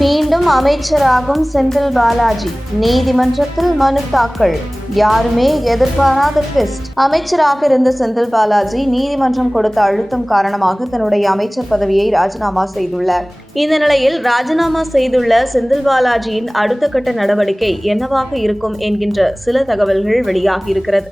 மீண்டும் அமைச்சராகும் செந்தில் பாலாஜி. நீதிமன்றத்தில் மனு தாக்கல். யாருமே எதிர்பாராத ட்விஸ்ட் அமைச்சராக இருந்த செந்தில் பாலாஜி நீதிமன்றம் கொடுத்த அழுத்தம் காரணமாக தன்னுடைய அமைச்சர் பதவியை ராஜினாமா செய்துள்ளார் இந்த நிலையில் ராஜினாமா செய்துள்ள செந்தில் பாலாஜியின் அடுத்த கட்ட நடவடிக்கை என்னவாக இருக்கும் என்கின்ற சில தகவல்கள் வெளியாகி இருக்கிறது.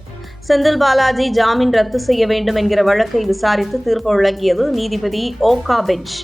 செந்தில் பாலாஜி ஜாமீன் ரத்து செய்ய வேண்டும் என்கிற வழக்கை விசாரித்து தீர்ப்பு வழங்கியது நீதிபதி ஓகா பெஞ்ச்.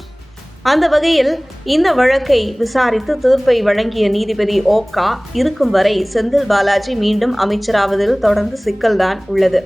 அந்த வகையில் இந்த வழக்கை விசாரித்து தீர்ப்பை வழங்கிய நீதிபதி ஓக்கா இருக்கும் வரை செந்தில் பாலாஜி மீண்டும் அமைச்சராவதில் தொடர்ந்து சிக்கல்தான் உள்ளது.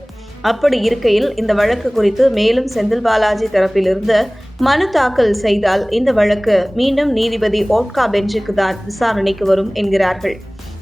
அப்படி இருக்கையில் இந்த வழக்கு குறித்து மேலும் செந்தில் பாலாஜி தரப்பிலிருந்து மனு தாக்கல் செய்தால் இந்த வழக்கு மீண்டும் நீதிபதி ஓட்கா பெஞ்சுக்கு தான் விசாரணைக்கு வரும் என்கிறார்கள்.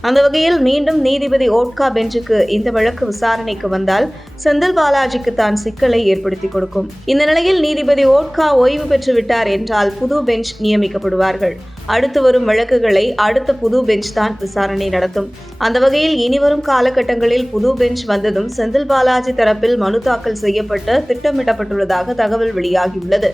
அந்த வகையில் மீண்டும் நீதிபதி ஓட்கா பெஞ்சுக்கு இந்த வழக்கு விசாரணைக்கு வந்தால் செந்தில் பாலாஜிக்கு தான் சிக்கலை ஏற்படுத்தி கொடுக்கும். இந்த நிலையில் நீதிபதி ஓட்கா ஓய்வு பெற்று விட்டார் என்றால் புது பெஞ்ச் நியமிக்கப்படுவார்கள். அடுத்து வரும் வழக்குகளை அடுத்த புது பெஞ்ச் தான் விசாரணை நடத்தும். அந்த வகையில் இனிவரும் காலகட்டங்களில் புது பெஞ்ச் வந்ததும் செந்தில் பாலாஜி தரப்பில் மனு தாக்கல் செய்யப்பட்டு திட்டமிடப்பட்டுள்ளதாக தகவல் வெளியாகியுள்ளது.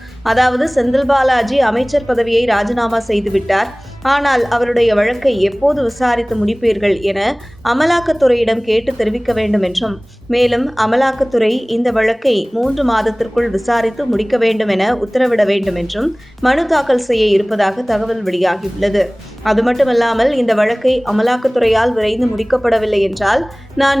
அதாவது செந்தில் பாலாஜி அமைச்சர் பதவியை ராஜினாமா செய்துவிட்டார். ஆனால் அவருடைய வழக்கை எப்போது விசாரித்து முடிப்பீர்கள் என அமலாக்கத்துறையிடம் கேட்டு தெரிவிக்க வேண்டும் என்றும் மேலும் அமலாக்கத்துறை இந்த வழக்கை மூன்று மாதத்திற்குள் விசாரித்து முடிக்க வேண்டும் என உத்தரவிட வேண்டும் என்றும் மனு தாக்கல் செய்ய இருப்பதாக தகவல் வெளியாகியுள்ளது. அது மட்டுமல்லாமல் இந்த வழக்கை அமலாக்கத்துறையால் விரைந்து முடிக்கப்படவில்லை என்றால் நான்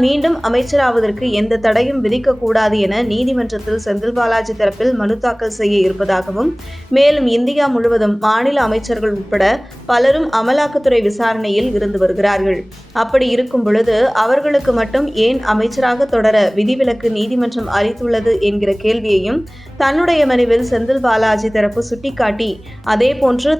மீண்டும் அமைச்சராவதற்கு எந்த தடையும் விதிக்கக்கூடாது என நீதிமன்றத்தில் செந்தில் பாலாஜி தரப்பில் மனு தாக்கல் செய்ய இருப்பதாகவும் மேலும் இந்தியா முழுவதும் மாநில அமைச்சர்கள் உட்பட பலரும் அமலாக்கத்துறை விசாரணையில் இருந்து வருகிறார்கள். அப்படி இருக்கும் பொழுது அவர்களுக்கு மட்டும் ஏன் அமைச்சராக தொடர விதிவிலக்கு நீதிமன்றம் அளித்துள்ளது என்கிற கேள்வியையும் தன்னுடைய மனைவில் செந்தில் பாலாஜி தரப்பு சுட்டிக்காட்டி அதேபோன்று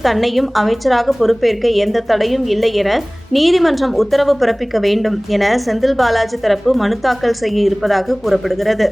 தன்னையும் அமைச்சராக பொறுப்பேற்க எந்த தடையும் இல்லை என நீதிமன்றம் உத்தரவு பிறப்பிக்க வேண்டும் என செந்தில் பாலாஜி தரப்பு மனு தாக்கல் செய்ய இருப்பதாக கூறப்படுகிறது.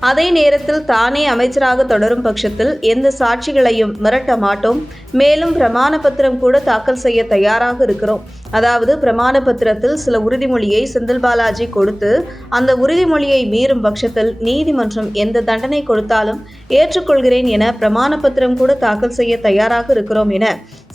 அதே நேரத்தில் தானே அமைச்சராக தொடரும் பட்சத்தில் எந்த சாட்சிகளையும் மிரட்ட மாட்டோம். மேலும் பிரமாண பத்திரம் கூட தாக்கல் செய்ய தயாராக இருக்கிறோம். அதாவது பிரமாண பத்திரத்தில் சில உறுதிமொழியை செந்தில் பாலாஜி கொடுத்து அந்த உறுதிமொழியை மீறும் பட்சத்தில் நீதிமன்றம் எந்த தண்டனை கொடுத்தாலும் ஏற்றுக்கொள்கிறேன் என பிரமாண பத்திரம் கூட தாக்கல் செய்ய தயாராக இருக்கிறோம் என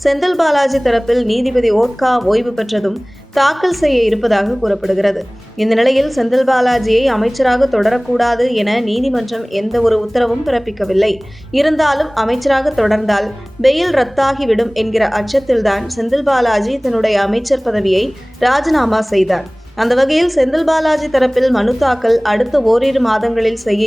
செந்தில் பாலாஜி தரப்பில் நீதிபதி ஓட்கா ஓய்வு பெற்றதும் தாக்கல் செய்ய இருப்பதாக கூறப்படுகிறது. இந்த நிலையில் செந்தில் பாலாஜியை அமைச்சராக தொடரக்கூடாது என நீதிமன்றம் எந்த ஒரு உத்தரவும் பிறப்பிக்கவில்லை. இருந்தாலும் அமைச்சராக தொடர்ந்தால் பெயில் ரத்தாகிவிடும் என்கிற அச்சத்தில்தான் செந்தில் பாலாஜி தன்னுடைய அமைச்சர் பதவியை ராஜினாமா செய்தார். அந்த வகையில் செந்தில் பாலாஜி தரப்பில் மனு தாக்கல் அடுத்த ஓரிரு மாதங்களில் செய்ய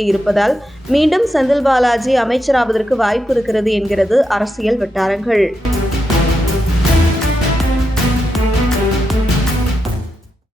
இருப்பதால் மீண்டும் செந்தில் பாலாஜி அமைச்சராவதற்கு வாய்ப்பு இருக்கிறது என்கிறது அரசியல் வட்டாரங்கள்.